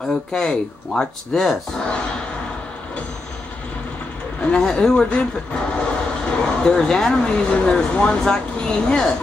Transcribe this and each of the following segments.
Okay, watch this. And who are them? There's enemies and there's ones I can't hit.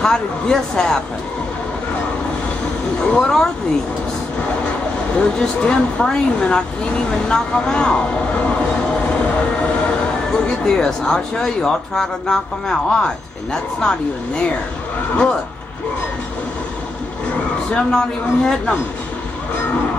How did this happen? What are these? They're just in frame and I can't even knock them out. Look at this. I'll show you. I'll try to knock them out. Watch. And that's not even there. Look. I'm not even hitting them.